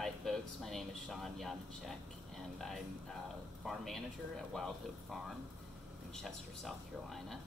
Hi, folks. My name is Shawn Janacek, and I'm uh, farm manager at Wild Hope Farm in Chester, South Carolina.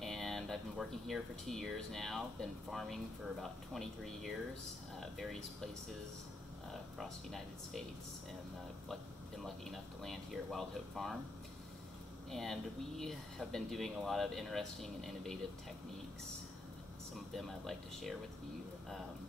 And I've been working here for two years now. Been farming for about 23 years, uh, various places uh, across the United States, and uh, been lucky enough to land here at Wild Hope Farm. And we have been doing a lot of interesting and innovative techniques. Some of them I'd like to share with you. Um,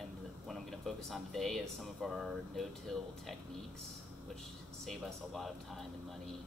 and what I'm going to focus on today is some of our no-till techniques, which save us a lot of time and money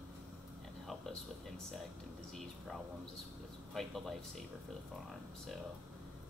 and help us with insect and disease problems. It's, it's quite the lifesaver for the farm. So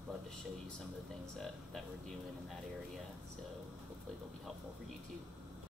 love to show you some of the things that, that